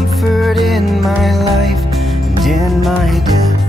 comfort in my life and in my death.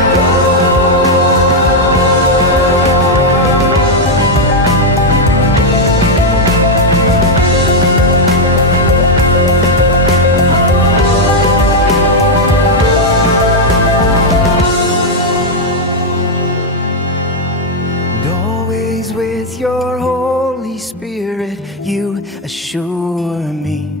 Spirit, you assure me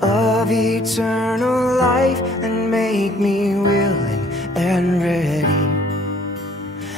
of eternal life and make me willing and ready.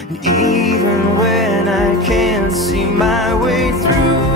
And even when I can't see my way through.